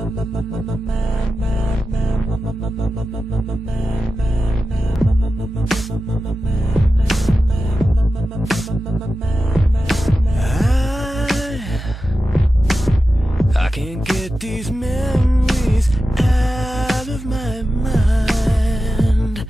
I can't get these memories out of my mind.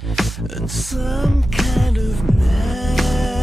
And some kind of man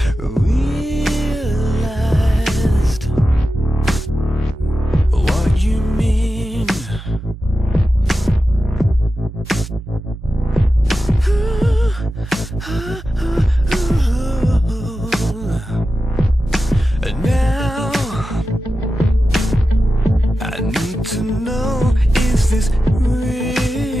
know, is this real?